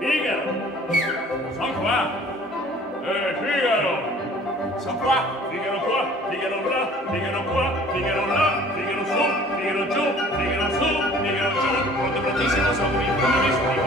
Figaro! Son qua! Eh, Figaro! Son qua! Figaro qua, Figaro là, Figaro qua, Figaro là, Figaro su, Figaro giù, Figaro su, Figaro giù! Pronto prontissimo, sono qui, come mi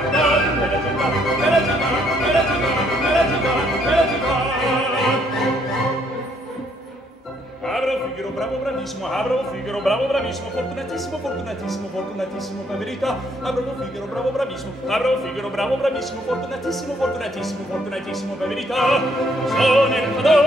Avro Figaro, bravo, bravissimo, Avro Figaro, bravo, bravissimo, fortunatissimo, fortunatissimo, fortunatissimo, per verità, Avro Figaro, bravo, bravissimo, Avro Figaro, bravo, bravissimo, fortunatissimo, fortunatissimo, fortunatissimo, per verità, sono il padrone.